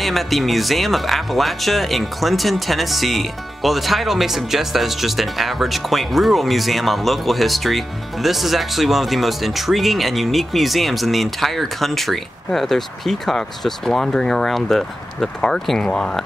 I am at the Museum of Appalachia in Clinton, Tennessee. While the title may suggest that it's just an average, quaint rural museum on local history, this is actually one of the most intriguing and unique museums in the entire country. Yeah, there's peacocks just wandering around the, the parking lot.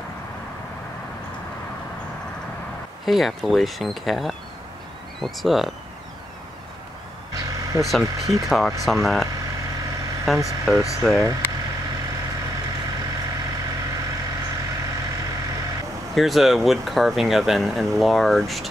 Hey Appalachian cat, what's up? There's some peacocks on that fence post there. Here's a wood carving of an enlarged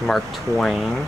Mark Twain.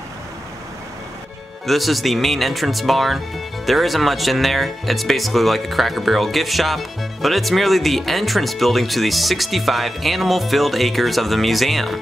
This is the main entrance barn. There isn't much in there, it's basically like a Cracker Barrel gift shop, but it's merely the entrance building to the 65 animal-filled acres of the museum.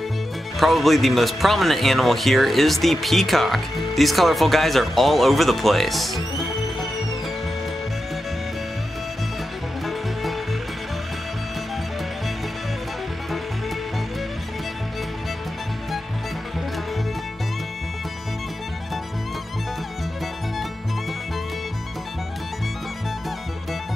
Probably the most prominent animal here is the peacock. These colorful guys are all over the place.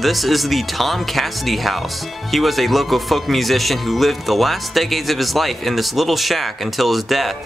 This is the Tom Cassidy House. He was a local folk musician who lived the last decades of his life in this little shack until his death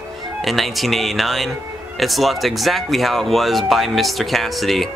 in 1989. It's left exactly how it was by Mr. Cassidy.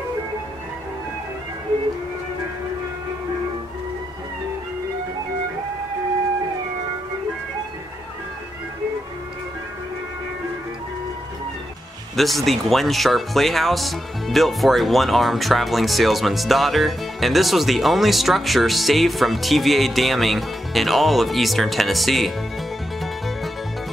This is the Gwen Sharp Playhouse, built for a one-armed traveling salesman's daughter, and this was the only structure saved from TVA damming in all of eastern Tennessee.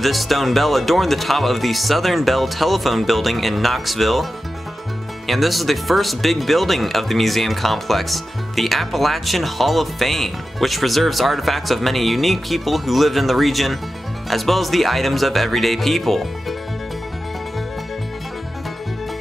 This stone bell adorned the top of the Southern Bell Telephone Building in Knoxville, and this is the first big building of the museum complex, the Appalachian Hall of Fame, which preserves artifacts of many unique people who lived in the region as well as the items of everyday people.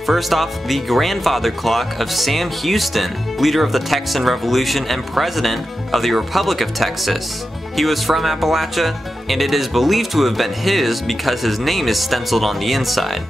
First off, the grandfather clock of Sam Houston, leader of the Texan Revolution and president of the Republic of Texas. He was from Appalachia, and it is believed to have been his because his name is stenciled on the inside.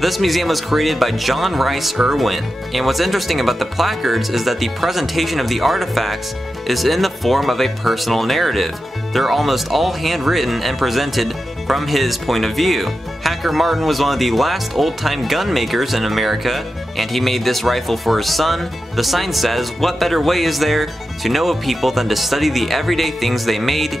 This museum was created by John Rice Irwin, and what's interesting about the placards is that the presentation of the artifacts is in the form of a personal narrative. They're almost all handwritten and presented from his point of view. Hacker Martin was one of the last old-time gun makers in America, and he made this rifle for his son. The sign says, what better way is there to know a people than to study the everyday things they made,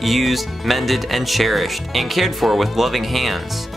used, mended, and cherished, and cared for with loving hands.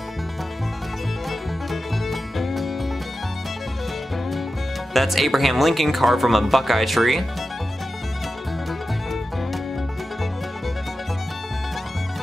That's Abraham Lincoln carved from a buckeye tree.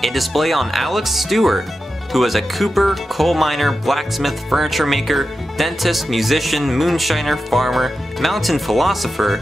A display on Alex Stewart, who was a cooper, coal miner, blacksmith, furniture maker, dentist, musician, moonshiner, farmer, mountain philosopher,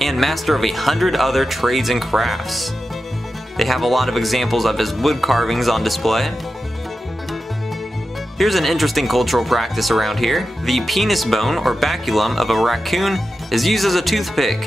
and master of a hundred other trades and crafts. They have a lot of examples of his wood carvings on display. Here's an interesting cultural practice around here. The penis bone or baculum of a raccoon is used as a toothpick,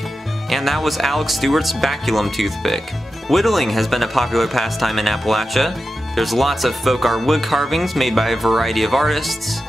and that was Alex Stewart's baculum toothpick. Whittling has been a popular pastime in Appalachia. There's lots of folk art wood carvings made by a variety of artists.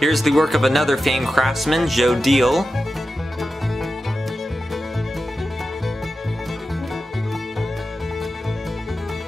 Here's the work of another famed craftsman, Joe Deal,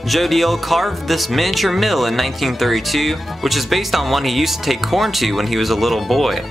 Joe Deal carved this miniature mill in 1932, which is based on one he used to take corn to when he was a little boy.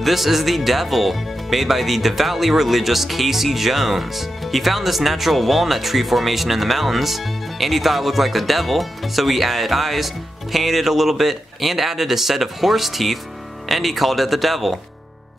This is the Devil, made by the devoutly religious Casey Jones. He found this natural walnut tree formation in the mountains, and he thought it looked like the devil, so he added eyes, painted a little bit, and added a set of horse teeth, and he called it the Devil.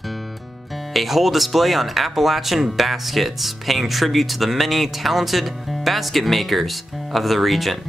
A whole display on Appalachian baskets, paying tribute to the many talented basket makers of the region.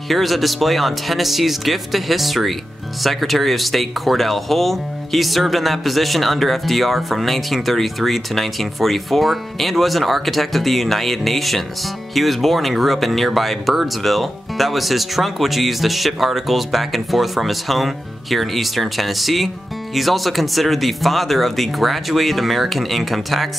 Here's a display on Tennessee's gift to history. Secretary of State Cordell Hull. He served in that position under FDR from 1933 to 1944 and was an architect of the United Nations. He was born and grew up in nearby Birdsville. That was his trunk which he used to ship articles back and forth from his home here in eastern Tennessee. He's also considered the father of the graduated American income tax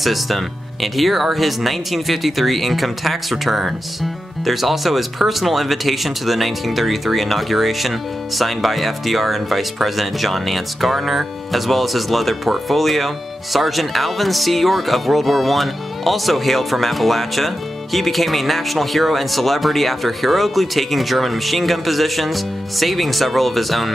system, And here are his 1953 income tax returns. There's also his personal invitation to the 1933 inauguration, signed by FDR and Vice President John Nance Garner, as well as his leather portfolio. Sergeant Alvin C. York of World War I also hailed from Appalachia. He became a national hero and celebrity after heroically taking German machine gun positions, saving several of his own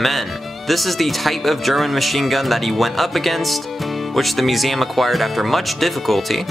men. This is the type of German machine gun that he went up against, which the museum acquired after much difficulty.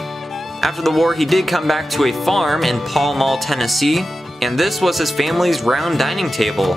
After the war, he did come back to a farm in Pall Mall, Tennessee, and this was his family's round dining table.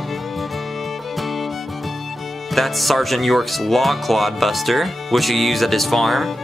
That's Sergeant York's log clod buster, which he used at his farm.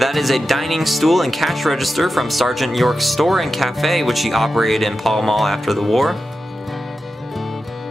That is a dining stool and cash register from Sergeant York's store and cafe, which he operated in Pall Mall after the war.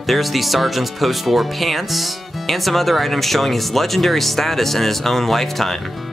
There's the sergeant's post-war pants, and some other items showing his legendary status in his own lifetime.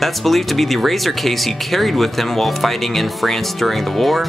That's believed to be the razor case he carried with him while fighting in France during the war.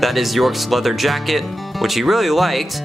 That is York's leather jacket, which he really liked,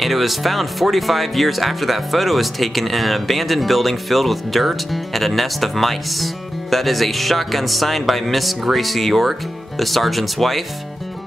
and it was found 45 years after that photo was taken in an abandoned building filled with dirt and a nest of mice. That is a shotgun signed by Miss Gracie York, the sergeant's wife.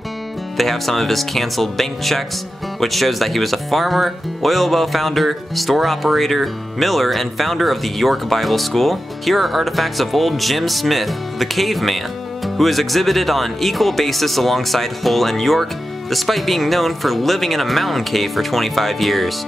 They have some of his canceled bank checks, which shows that he was a farmer, oil well founder, store operator, miller, and founder of the York Bible School. Here are artifacts of old Jim Smith, the caveman, who is exhibited on an equal basis alongside Hull and York, despite being known for living in a mountain cave for 25 years.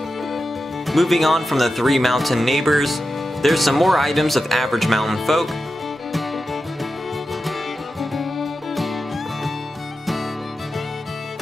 Moving on from the three mountain neighbors, there's some more items of average mountain folk,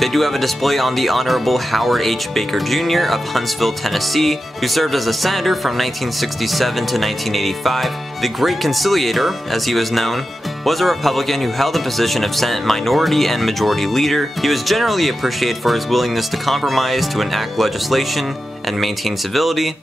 They do have a display on the Honorable Howard H. Baker Jr. of Huntsville, Tennessee, who served as a senator from 1967 to 1985. The Great Conciliator, as he was known, was a Republican who held the position of Senate Minority and Majority Leader. He was generally appreciated for his willingness to compromise to enact legislation and maintain civility.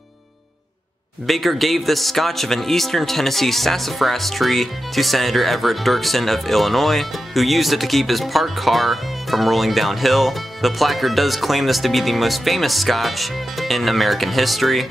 Baker gave the scotch of an eastern Tennessee sassafras tree to Senator Everett Dirksen of Illinois, who used it to keep his parked car from rolling downhill. The placard does claim this to be the most famous scotch in American history.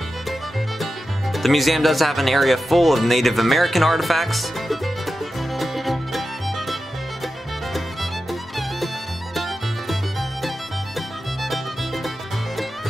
The museum does have an area full of Native American artifacts,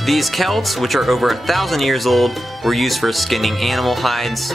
These celts, which are over a thousand years old, were used for skinning animal hides.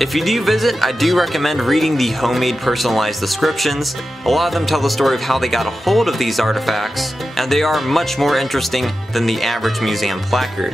If you do visit, I do recommend reading the homemade personalized descriptions. A lot of them tell the story of how they got a hold of these artifacts, and they are much more interesting than the average museum placard.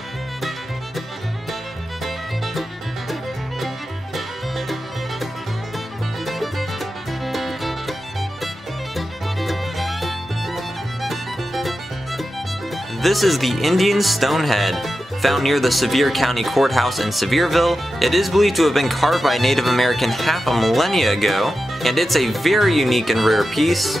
This is the Indian Stonehead. Found near the Sevier County Courthouse in Sevierville, it is believed to have been carved by a Native American half a millennia ago, and it's a very unique and rare piece.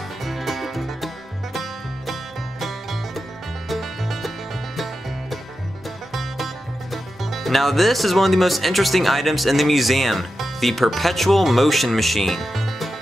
Now this is one of the most interesting items in the museum, the Perpetual Motion Machine.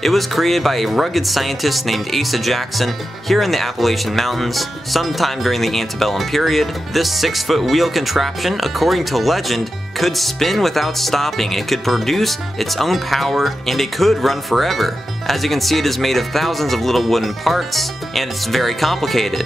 It was created by a rugged scientist named Asa Jackson here in the Appalachian Mountains sometime during the antebellum period. This 6 foot wheel contraption, according to legend, could spin without stopping, it could produce its own power, and it could run forever. As you can see it is made of thousands of little wooden parts, and it's very complicated.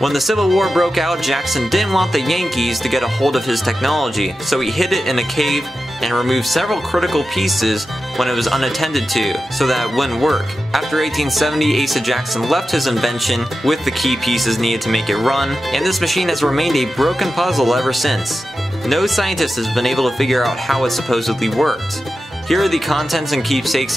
When the Civil War broke out, Jackson didn't want the Yankees to get a hold of his technology, so he hid it in a cave and removed several critical pieces when it was unattended to, so that it wouldn't work. After 1870, Asa Jackson left his invention with the key pieces needed to make it run, and this machine has remained a broken puzzle ever since. No scientist has been able to figure out how it supposedly worked. Here are the contents and keepsakes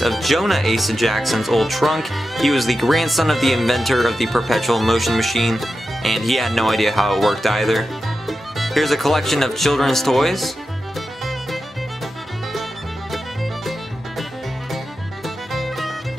of Jonah Asa Jackson's old trunk. He was the grandson of the inventor of the perpetual motion machine, and he had no idea how it worked either. Here's a collection of children's toys.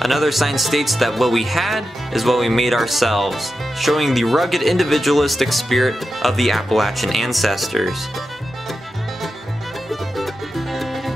Another sign states that what we had is what we made ourselves, showing the rugged individualistic spirit of the Appalachian ancestors.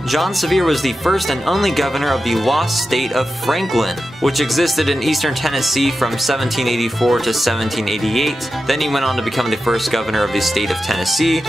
John Sevier was the first and only governor of the lost state of Franklin, which existed in eastern Tennessee from 1784 to 1788. Then he went on to become the first governor of the state of Tennessee.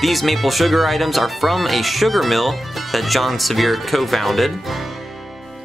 These maple sugar items are from a sugar mill that John Sevier co-founded.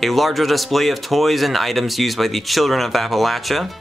A larger display of toys and items used by the children of Appalachia.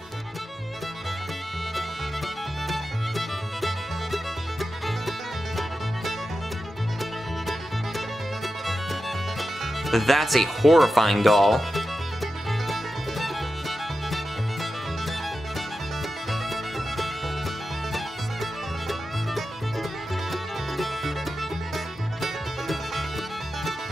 That's a horrifying doll.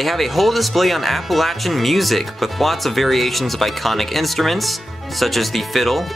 They have a whole display on Appalachian music with lots of variations of iconic instruments, such as the fiddle,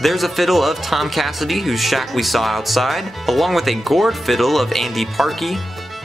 There's a fiddle of Tom Cassidy, whose shack we saw outside, along with a gourd fiddle of Andy Parkey.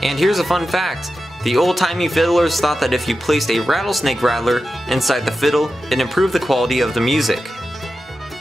And here's a fun fact. The old-timey fiddlers thought that if you placed a rattlesnake rattler inside the fiddle, it improved the quality of the music.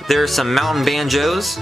There are some mountain banjos,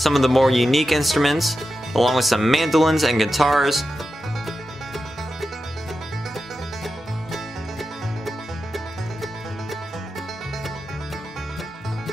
some of the more unique instruments, along with some mandolins and guitars.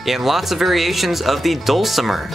And lots of variations of the dulcimer.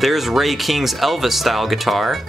There's Ray King's Elvis style guitar,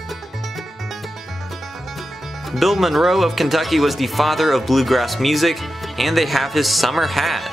Bill Monroe of Kentucky was the father of bluegrass music, and they have his summer hat.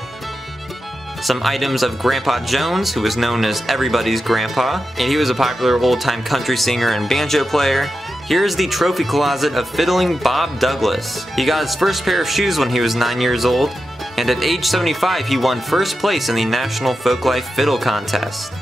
Some items of Grandpa Jones, who was known as everybody's grandpa, and he was a popular old-time country singer and banjo player. Here's the trophy closet of fiddling Bob Douglas. He got his first pair of shoes when he was 9 years old, and at age 75 he won first place in the National Folklife Fiddle Contest.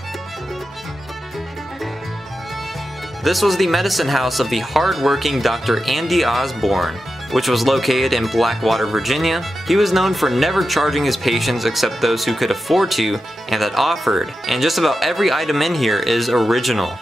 This was the medicine house of the hard-working Dr. Andy Osborne, which was located in Blackwater, Virginia. He was known for never charging his patients except those who could afford to and that offered, and just about every item in here is original.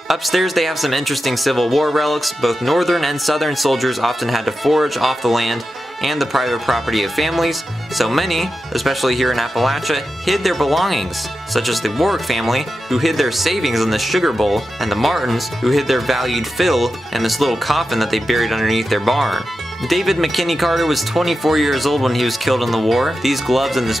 Upstairs they have some interesting Civil War relics, both northern and southern soldiers often had to forage off the land and the private property of families, so many, especially here in Appalachia, hid their belongings, such as the Warwick family, who hid their savings in the sugar bowl, and the Martins, who hid their valued fill in this little coffin that they buried underneath their barn. David McKinney Carter was 24 years old when he was killed in the war. These gloves and this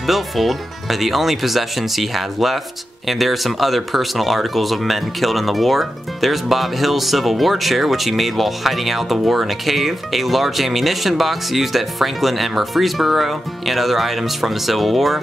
billfold are the only possessions he had left. And there are some other personal articles of men killed in the war. There's Bob Hill's Civil War chair, which he made while hiding out the war in a cave. A large ammunition box used at Franklin and Murfreesboro, and other items from the Civil War.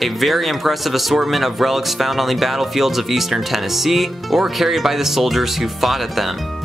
A very impressive assortment of relics found on the battlefields of eastern Tennessee, or carried by the soldiers who fought at them.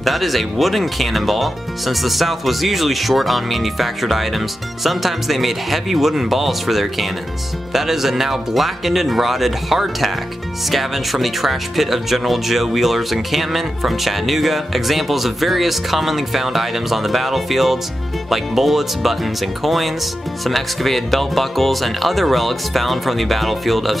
That is a wooden cannonball. Since the South was usually short on manufactured items, sometimes they made heavy wooden balls for their cannons. That is a now blackened and rotted hardtack, scavenged from the trash pit of General Joe Wheeler's encampment from Chattanooga. Examples of various commonly found items on the battlefields, like bullets, buttons, and coins, some excavated belt buckles, and other relics found from the battlefield of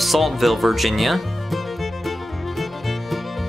Saltville, Virginia,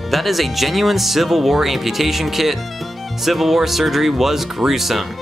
that is a genuine Civil War amputation kit. Civil War surgery was gruesome.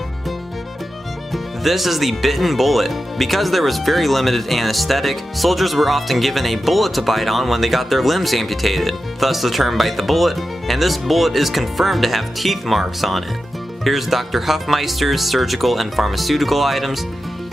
This is the bitten bullet. Because there was very limited anesthetic, soldiers were often given a bullet to bite on when they got their limbs amputated, thus the term bite the bullet, and this bullet is confirmed to have teeth marks on it. Here's Dr. Huffmeister's surgical and pharmaceutical items.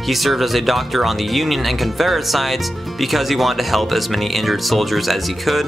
He served as a doctor on the Union and Confederate sides because he wanted to help as many injured soldiers as he could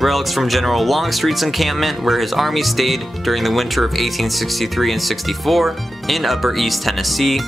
relics from General Longstreet's encampment where his army stayed during the winter of 1863 and 64 in Upper East Tennessee.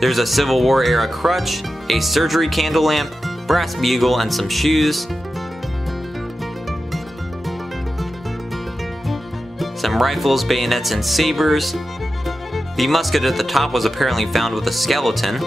There's a Civil War era crutch, a surgery candle lamp, brass bugle, and some shoes. Some rifles, bayonets, and sabers. The musket at the top was apparently found with a skeleton.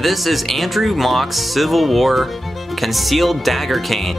And this is Andrew Mock's Civil War concealed dagger cane.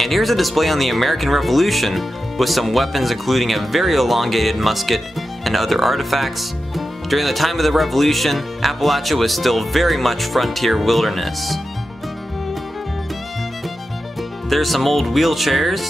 And here's a display on the American Revolution with some weapons including a very elongated musket and other artifacts. During the time of the Revolution, Appalachia was still very much frontier wilderness. There's some old wheelchairs.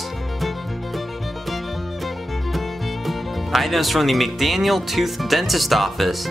Items from the McDaniel Tooth Dentist Office.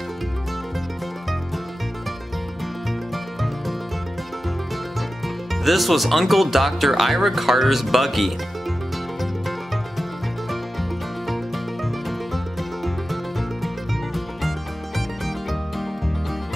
This was Uncle Dr. Ira Carter's buggy.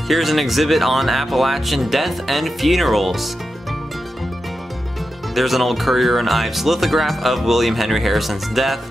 Here's an exhibit on Appalachian death and funerals. There's an old Currier and Ives lithograph of William Henry Harrison's death,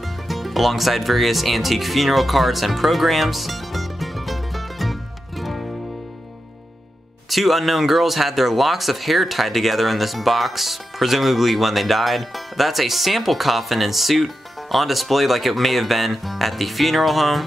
alongside various antique funeral cards and programs. Two unknown girls had their locks of hair tied together in this box, presumably when they died. That's a sample coffin and suit on display like it may have been at the funeral home.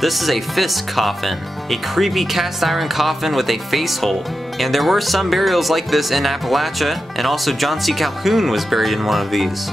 This is a Fisk coffin, a creepy cast iron coffin with a face hole. And there were some burials like this in Appalachia, and also John C. Calhoun was buried in one of these.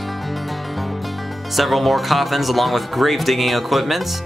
Several more coffins along with grave digging equipment,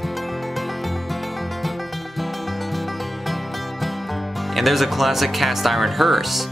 there's a classic cast iron hearse.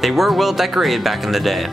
They were well decorated back in the day.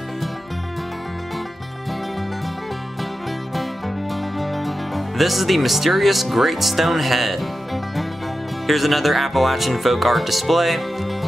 This is the mysterious Great Stone Head. Here's another Appalachian folk art display,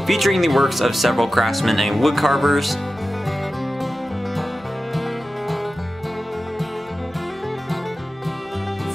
featuring the works of several craftsmen and woodcarvers.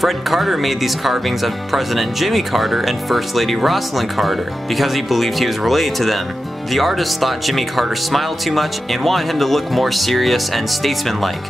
Fred Carter made these carvings of President Jimmy Carter and First Lady Rosalynn Carter because he believed he was related to them. The artist thought Jimmy Carter smiled too much and wanted him to look more serious and statesmanlike,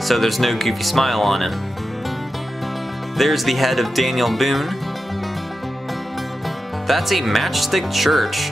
so there's no goofy smile on him. There's the head of Daniel Boone. That's a matchstick church.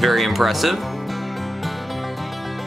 Very impressive.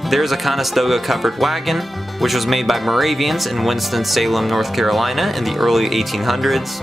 There's a Conestoga covered wagon, which was made by Moravians in Winston-Salem, North Carolina in the early 1800s.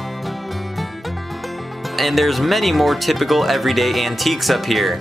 And there's many more typical everyday antiques up here.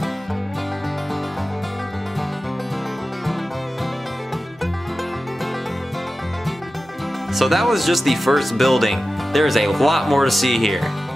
So that was just the first building. There's a lot more to see here.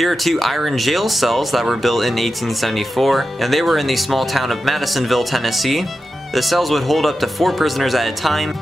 Here are two iron jail cells that were built in 1874, and they were in the small town of Madisonville, Tennessee. The cells would hold up to four prisoners at a time.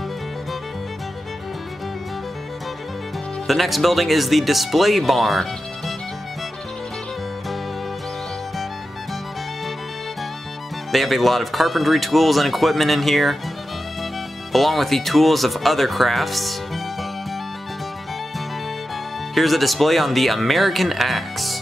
The next building is the display barn. They have a lot of carpentry tools and equipment in here, along with the tools of other crafts. Here's a display on the American Axe.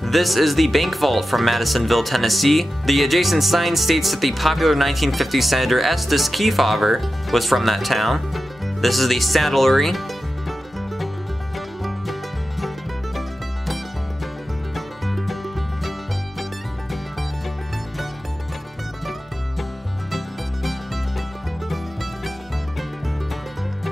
This is the bank vault from Madisonville, Tennessee. The adjacent sign states that the popular 1950 Senator Estes Kefauver was from that town. This is the saddlery,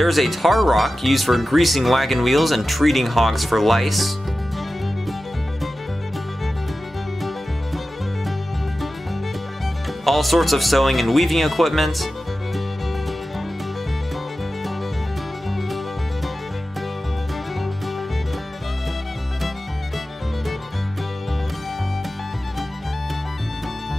There's a tar rock used for greasing wagon wheels and treating hogs for lice. All sorts of sewing and weaving equipment.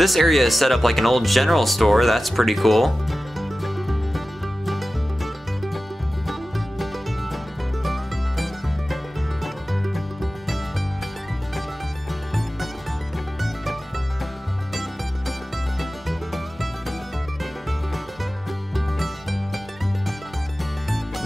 This area is set up like an old general store, that's pretty cool.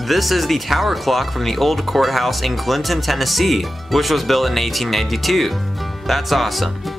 This is the tower clock from the old courthouse in Clinton, Tennessee, which was built in 1892. That's awesome.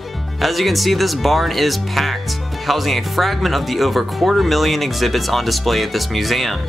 As you can see, this barn is packed, housing a fragment of the over quarter million exhibits on display at this museum.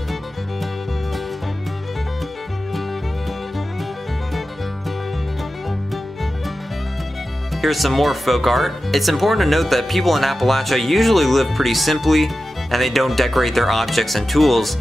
Here's some more folk art. It's important to note that people in Appalachia usually live pretty simply and they don't decorate their objects and tools,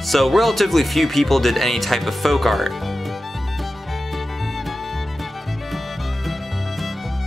so relatively few people did any type of folk art.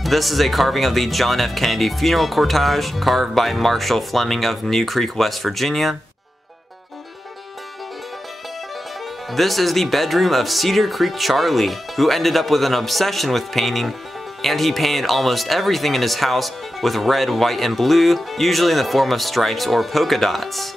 This is a carving of the John F. Kennedy funeral cortege, carved by Marshall Fleming of New Creek, West Virginia. This is the bedroom of Cedar Creek Charlie, who ended up with an obsession with painting, and he painted almost everything in his house with red, white, and blue, usually in the form of stripes or polka dots.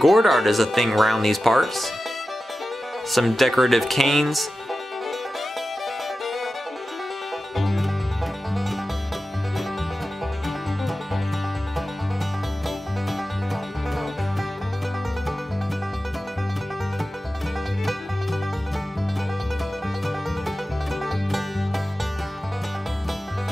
Gourd art is a thing around these parts. Some decorative canes.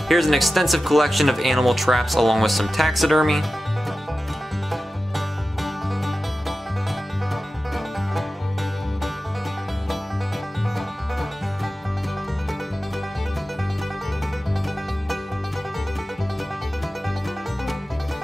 Here's an extensive collection of animal traps along with some taxidermy.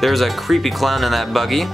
There's a creepy clown in that buggy.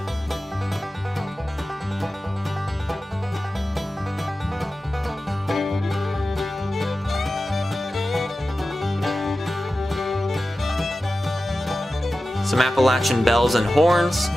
Some Appalachian bells and horns.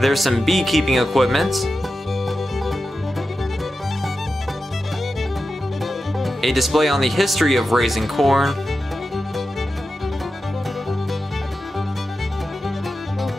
There's some beekeeping equipment. A display on the history of raising corn.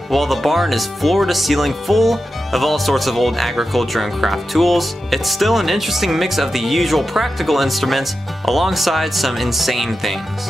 While the barn is floor to ceiling full of all sorts of old agriculture and craft tools, it's still an interesting mix of the usual practical instruments alongside some insane things.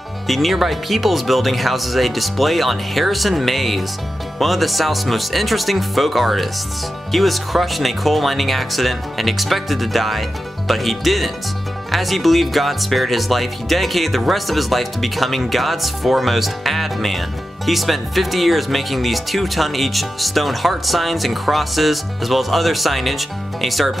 The nearby People's Building houses a display on Harrison Mayes, one of the South's most interesting folk artists. He was crushed in a coal mining accident and expected to die, but he didn't. As he believed God spared his life, he dedicated the rest of his life to becoming God's foremost ad man. He spent 50 years making these 2 ton each stone heart signs and crosses, as well as other signage, and he started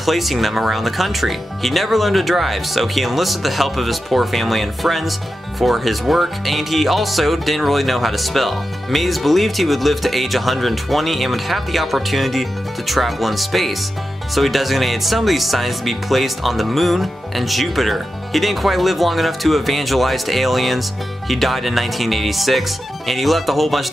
placing them around the country. He never learned to drive, so he enlisted the help of his poor family and friends for his work, and he also didn't really know how to spell. Mayes believed he would live to age 120 and would have the opportunity to travel in space, so he designated some of these signs to be placed on the moon and Jupiter. He didn't quite live long enough to evangelize to aliens. He died in 1986, and he left a whole bunch of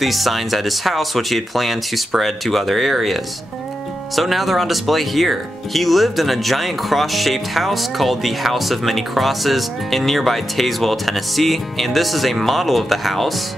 these signs at his house which he had planned to spread to other areas. So now they're on display here. He lived in a giant cross-shaped house called the House of Many Crosses in nearby Tazewell, Tennessee, and this is a model of the house.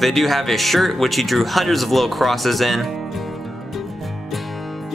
They do have his shirt, which he drew hundreds of little crosses in,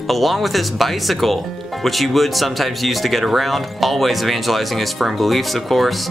along with his bicycle, which he would sometimes use to get around, always evangelizing his firm beliefs, of course.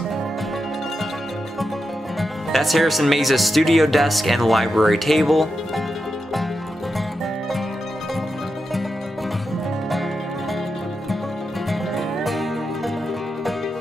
That's Harrison Mayes' studio desk and library table.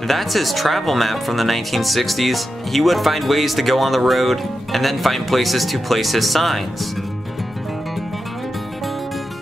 That's his travel map from the 1960s. He would find ways to go on the road and then find places to place his signs.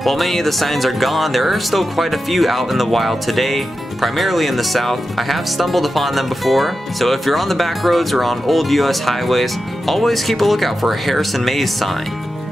While many of the signs are gone, there are still quite a few out in the wild today, primarily in the south. I have stumbled upon them before, so if you're on the back roads or on old US highways, always keep a lookout for a Harrison Mayes sign.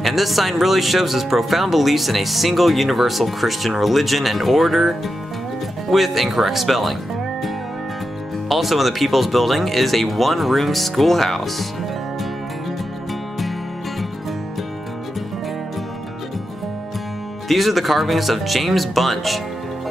And this sign really shows his profound beliefs in a single universal Christian religion and order, with incorrect spelling. Also in the People's Building is a one-room schoolhouse. These are the carvings of James Bunch,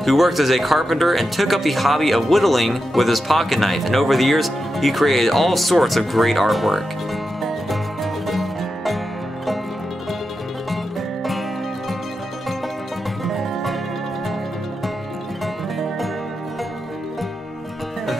who worked as a carpenter and took up the hobby of whittling with his pocket knife, and over the years, he created all sorts of great artwork.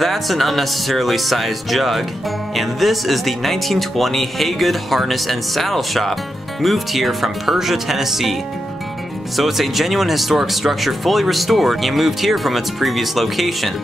That's an unnecessarily sized jug, and this is the 1920 Haygood Harness and Saddle Shop, moved here from Persia, Tennessee. So it's a genuine historic structure fully restored and moved here from its previous location.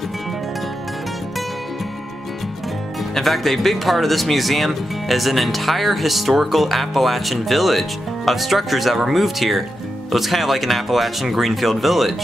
In fact, a big part of this museum is an entire historical Appalachian village of structures that were moved here, so it's kind of like an Appalachian Greenfield village.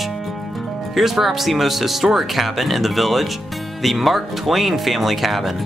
Here's perhaps the most historic cabin in the village, the Mark Twain family cabin.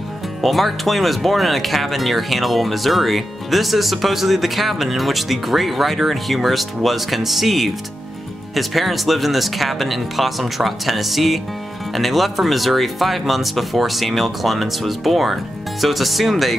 While Mark Twain was born in a cabin near Hannibal, Missouri, this is supposedly the cabin in which the great writer and humorist was conceived. His parents lived in this cabin in Possum Trot, Tennessee, and they left for Missouri five months before Samuel Clemens was born. So it's assumed they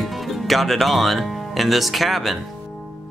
got it on in this cabin.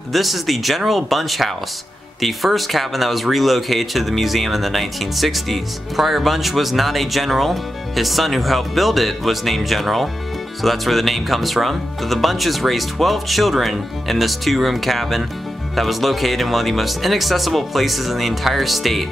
This is the General Bunch House, the first cabin that was relocated to the museum in the 1960s. Prior Bunch was not a general, his son who helped build it was named General, so that's where the name comes from. The Bunches raised 12 children in this two-room cabin that was located in one of the most inaccessible places in the entire state.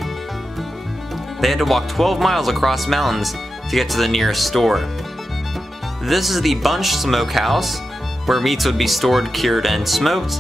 They had to walk 12 miles across mountains to get to the nearest store. This is the Bunch Smokehouse, where meats would be stored, cured, and smoked.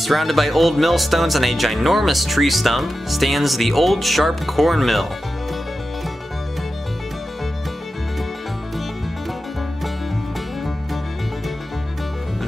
Surrounded by old millstones and a ginormous tree stump stands the old Sharp Corn Mill.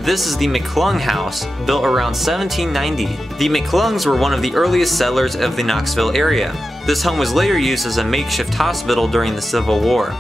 This is the McClung House, built around 1790. The McClungs were one of the earliest settlers of the Knoxville area. This home was later used as a makeshift hospital during the Civil War.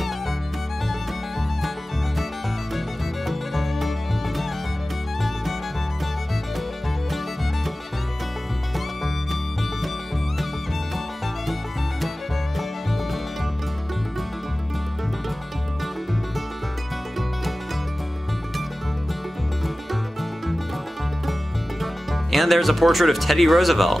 And there's a portrait of Teddy Roosevelt.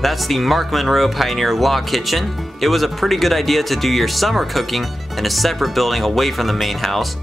That's the Mark Monroe Pioneer Log Kitchen. It was a pretty good idea to do your summer cooking in a separate building away from the main house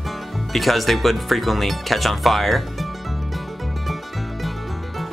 because they would frequently catch on fire.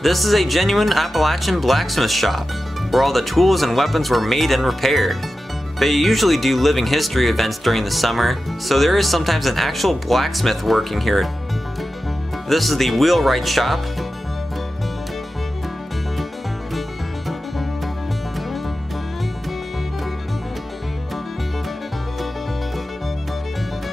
This is a genuine Appalachian blacksmith shop where all the tools and weapons were made and repaired. They usually do living history events during the summer, so there is sometimes an actual blacksmith working here this is the wheelwright shop.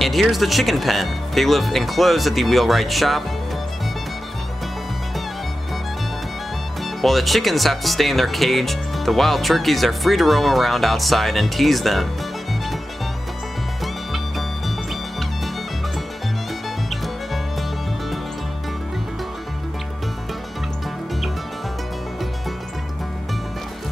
And here's the chicken pen. They live enclosed at the wheelwright shop. While the chickens have to stay in their cage, the wild turkeys are free to roam around outside and tease them.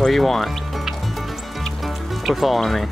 What do you want? Quit following me.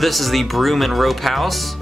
This is the Broom and Rope House.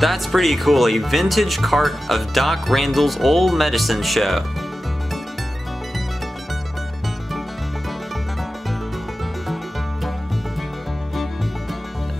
That's pretty cool, a vintage cart of Doc Randall's old medicine show.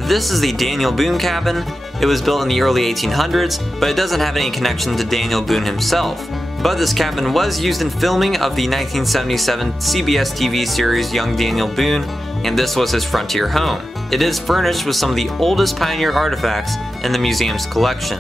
This is the Daniel Boone cabin. It was built in the early 1800s, but it doesn't have any connection to Daniel Boone himself. But this cabin was used in filming of the 1977 CBS TV series Young Daniel Boone, and this was his frontier home. It is furnished with some of the oldest pioneer artifacts in the museum's collection.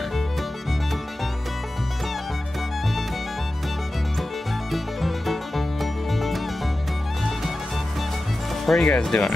What are you guys doing?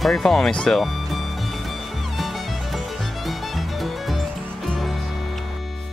Why are you following me still?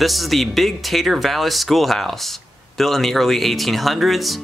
This is the Big Tater Valley Schoolhouse, built in the early 1800s.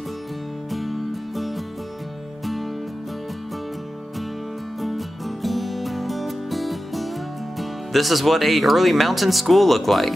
This is what a early mountain school looked like.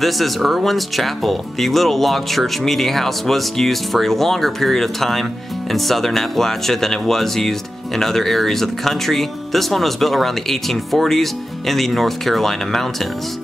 This is Irwin's Chapel. The little log church meeting house was used for a longer period of time in southern Appalachia than it was used and other areas of the country. This one was built around the 1840s in the North Carolina mountains.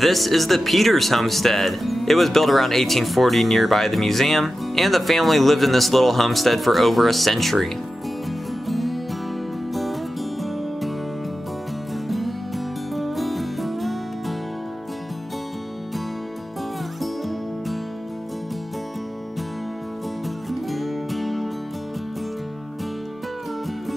This is the Peters Homestead. It was built around 1840 nearby the museum, and the family lived in this little homestead for over a century.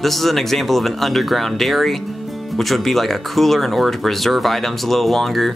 This is an example of an underground dairy, which would be like a cooler in order to preserve items a little longer.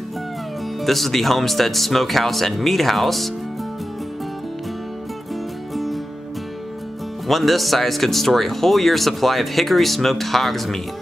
This is the Homestead Smokehouse and Meat House. One this size could store a whole year's supply of hickory smoked hog's meat.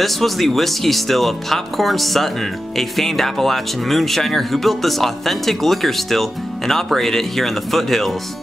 This was the whiskey still of Popcorn Sutton, a famed Appalachian moonshiner who built this authentic liquor still and operated it here in the foothills.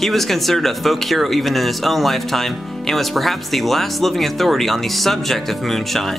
He was considered a folk hero even in his own lifetime and was perhaps the last living authority on the subject of moonshine.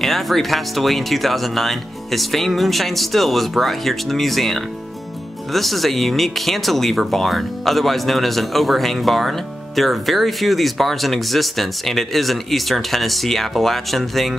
And after he passed away in 2009, his famed moonshine still was brought here to the museum. This is a unique cantilever barn, otherwise known as an overhang barn, there are very few of these barns in existence, and it is an eastern Tennessee Appalachian thing.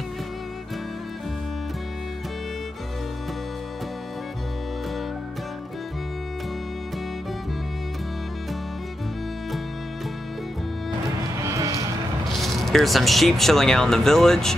Here's some sheep chilling out in the village.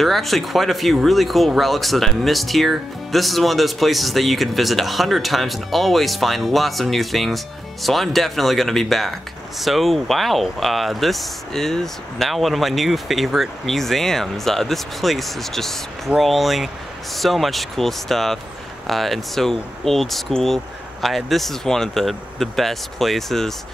There are actually quite a few really cool relics that I missed here. This is one of those places that you can visit a hundred times and always find lots of new things, so I'm definitely going to be back. So wow, uh, this is now one of my new favorite museums. Uh, this place is just sprawling, so much cool stuff, uh, and so old school. I, this is one of the, the best places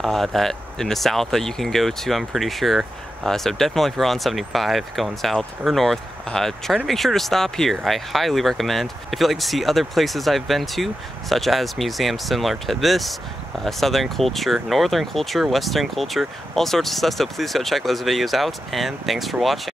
uh, that in the south that you can go to, I'm pretty sure. Uh, so definitely if you're on 75 going south or north, uh, try to make sure to stop here. I highly recommend. If you'd like to see other places I've been to, such as museums similar to this, uh, southern culture, northern culture, western culture, all sorts of stuff, so please go check those videos out, and thanks for watching.